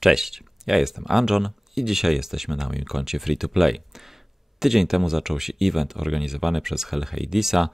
Cześć, ja jestem Anjon i dzisiaj jesteśmy na moim koncie Free to Play. Tydzień temu zaczął się event organizowany przez Hell Hadesa,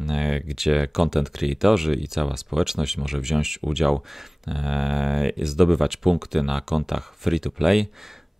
e, gdzie content creatorzy i cała społeczność może wziąć udział, e, zdobywać punkty na kontach Free to Play.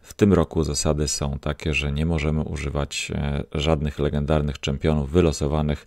W tym roku zasady są takie, że nie możemy używać e, żadnych legendarnych czempionów wylosowanych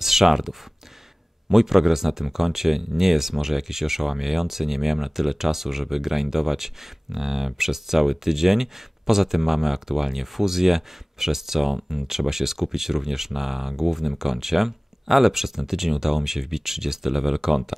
z shardów. Mój progres na tym koncie nie jest może jakiś oszałamiający, nie miałem na tyle czasu, żeby grindować e, przez cały tydzień. Poza tym mamy aktualnie fuzję, przez co mm, trzeba się skupić również na głównym koncie ale przez ten tydzień udało mi się wbić 30 level konta.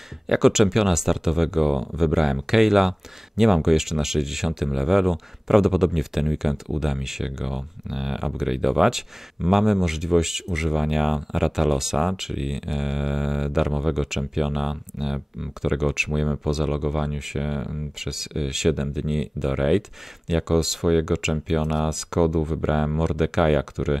Jako czempiona startowego wybrałem Kayla. Nie mam go jeszcze na 60 levelu. Prawdopodobnie w ten weekend uda mi się go e, upgrade'ować. Mamy możliwość używania Ratalosa, czyli e, darmowego czempiona, e, którego otrzymujemy po zalogowaniu się przez 7 dni do raid. Jako swojego czempiona z kodu wybrałem Mordekaja, który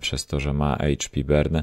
przez to, że ma HP burn,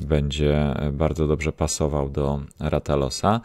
będzie bardzo dobrze pasował do Ratalosa.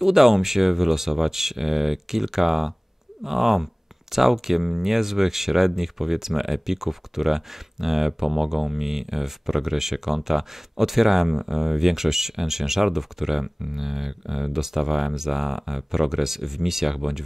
I udało mi się wylosować e, kilka no, całkiem niezłych, średnich, powiedzmy, epików, które e, pomogą mi e, w progresie konta. Otwierałem e, większość Ancient Shardów, które dostawałem za progres w misjach, bądź,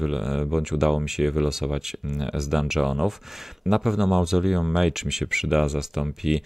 bądź udało mi się je wylosować z dungeonów. Na pewno Mausoleum Mage mi się przyda, zastąpi,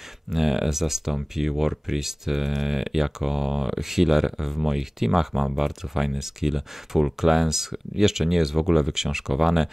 zastąpi War Priest jako healer w moich teamach. Mam bardzo fajny skill Full Cleanse. Jeszcze nie jest w ogóle wyksiążkowany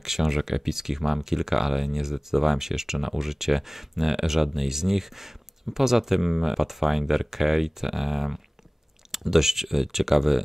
książek epickich mam kilka, ale nie zdecydowałem się jeszcze na użycie e, żadnej z nich. Poza tym Pathfinder Kate dość e, ciekawy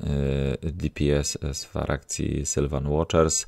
DPS z frakcji Sylvan Watchers,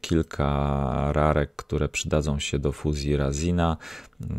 kilka rarek, które przydadzą się do fuzji Razina,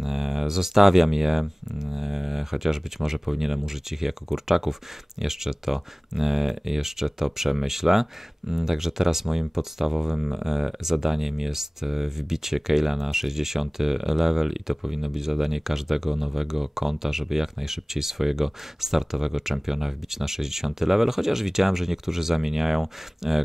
E, zostawiam je, e, chociaż być może powinienem użyć ich jako kurczaków. Jeszcze to, e, jeszcze to przemyślę. Mm, także teraz moim podstawowym zadaniem jest wbicie Kejla na 60 level i to powinno być zadanie każdego nowego konta, żeby jak najszybciej swojego startowego czempiona wbić na 60 level, chociaż widziałem, że niektórzy zamieniają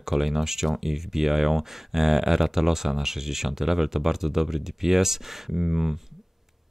kolejnością i wbijają Eratalosa na 60 level. To bardzo dobry DPS mm,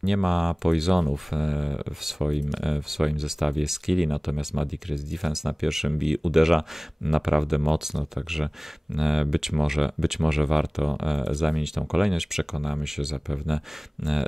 nie ma poisonów e, w swoim, e, w swoim zestawie skilli, natomiast ma decrease defense na pierwszym bi uderza naprawdę mocno, także e, być może, być może warto zamienić tą kolejność, przekonamy się zapewne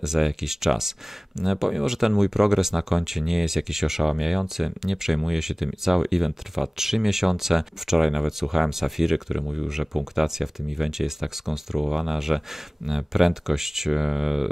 za jakiś czas. Pomimo, że ten mój progres na koncie nie jest jakiś oszałamiający, nie przejmuję się tym, cały event trwa 3 miesiące. Wczoraj nawet słuchałem Safiry, który mówił, że punktacja w tym evencie jest tak skonstruowana, że prędkość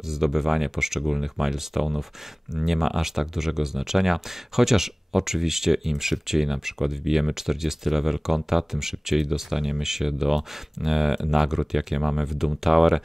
zdobywania poszczególnych poszczególnych milestone'ów nie ma aż tak dużego znaczenia, chociaż oczywiście im szybciej na przykład wbijemy 40 level konta, tym szybciej dostaniemy się do e, nagród, jakie mamy w Doom Tower.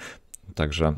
Także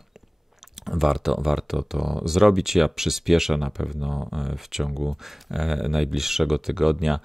warto, warto to zrobić. Ja przyspieszę na pewno e, w ciągu e, najbliższego tygodnia,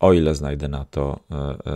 o ile znajdę na to,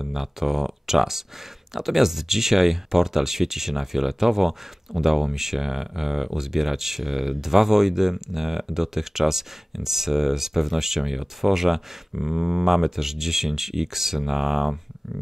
na to czas. Natomiast dzisiaj portal świeci się na fioletowo. Udało mi się e, uzbierać e, dwa wojdy e, dotychczas, więc z pewnością je otworzę. Mamy też 10x na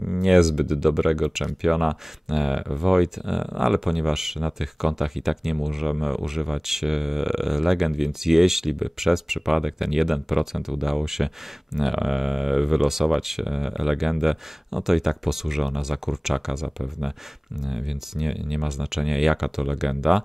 niezbyt dobrego czempiona Void, ale ponieważ na tych kontach i tak nie możemy używać legend, więc jeśli by przez przypadek ten 1% udało się wylosować legendę, no to i tak posłuży ona za kurczaka zapewne, więc nie, nie ma znaczenia jaka to legenda.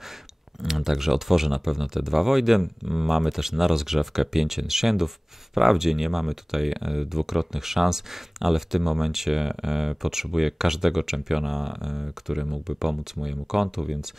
Także otworzę na pewno te dwa wojdy. Mamy też na rozgrzewkę 5 Ancientów. Wprawdzie nie mamy tutaj e, dwukrotnych szans, ale w tym momencie e, potrzebuję każdego czempiona, e, który mógłby pomóc mojemu kontu, więc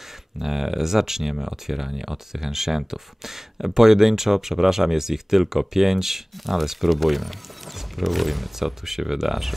zaczniemy otwieranie od tych Ancientów. Pojedynczo, przepraszam, jest ich tylko 5, ale spróbujmy. Spróbujmy, co tu się wydarzy.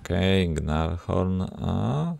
Okej, okay, Gnarhorn, a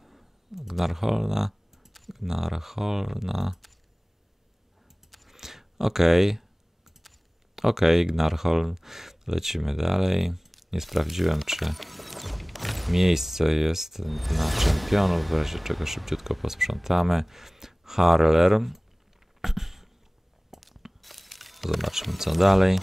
Gnarholna. Okej. Okay. Okej, okay, Gnarholn. Lecimy dalej. Nie sprawdziłem, czy miejsce jest na czempionów, w razie czego szybciutko posprzątamy. Harler. Zobaczmy co dalej.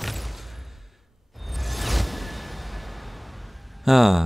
A,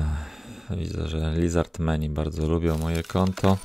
widzę, że Lizard Many bardzo lubią moje konto.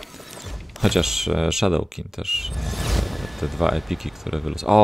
Chociaż e, Shadowkin też e, te dwa epiki, które wylosował.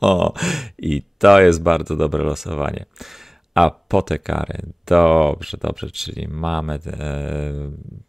O, i to jest bardzo dobre losowanie. Apotekary. Dobrze, dobrze, czyli mamy e,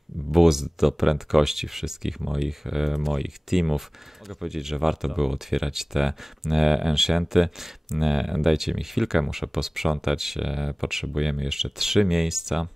boost do prędkości wszystkich moich, moich teamów. Mogę powiedzieć, że warto było otwierać te enchanty. Dajcie mi chwilkę, muszę posprzątać. Potrzebujemy jeszcze trzy miejsca.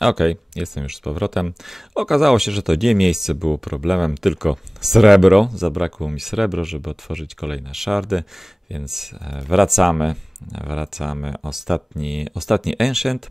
Ok, jestem już z powrotem. Okazało się, że to nie miejsce było problemem, tylko srebro. Zabrakło mi srebro, żeby otworzyć kolejne szardy, więc wracamy Wracamy. Ostatni, ostatni Ancient.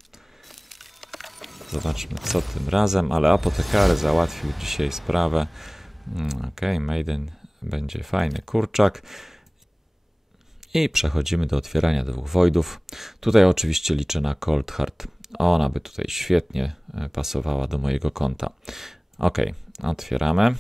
Zobaczmy co tym razem, ale apotekary załatwił dzisiaj sprawę. Mm, ok, Maiden będzie fajny kurczak. I przechodzimy do otwierania dwóch Voidów. Tutaj oczywiście liczę na Cold Heart. Ona by tutaj świetnie e, pasowała do mojego konta. Ok, otwieramy.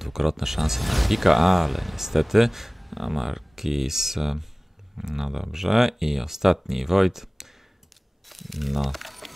Dwukrotne szanse na pika, ale niestety a Marquis. No dobrze. I ostatni Void. No.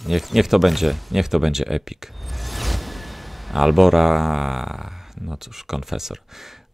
Niech, niech to będzie, niech to będzie Epic. Albo ra... No cóż, konfesor.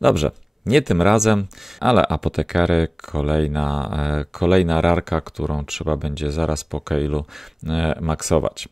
Dobrze. Nie tym razem, ale apotekary, kolejna, e, kolejna rarka, którą trzeba będzie zaraz po Keilu e, maksować.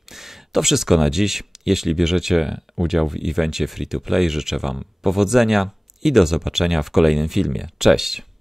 To wszystko na dziś. Jeśli bierzecie udział w evencie free to play, życzę Wam powodzenia i do zobaczenia w kolejnym filmie. Cześć!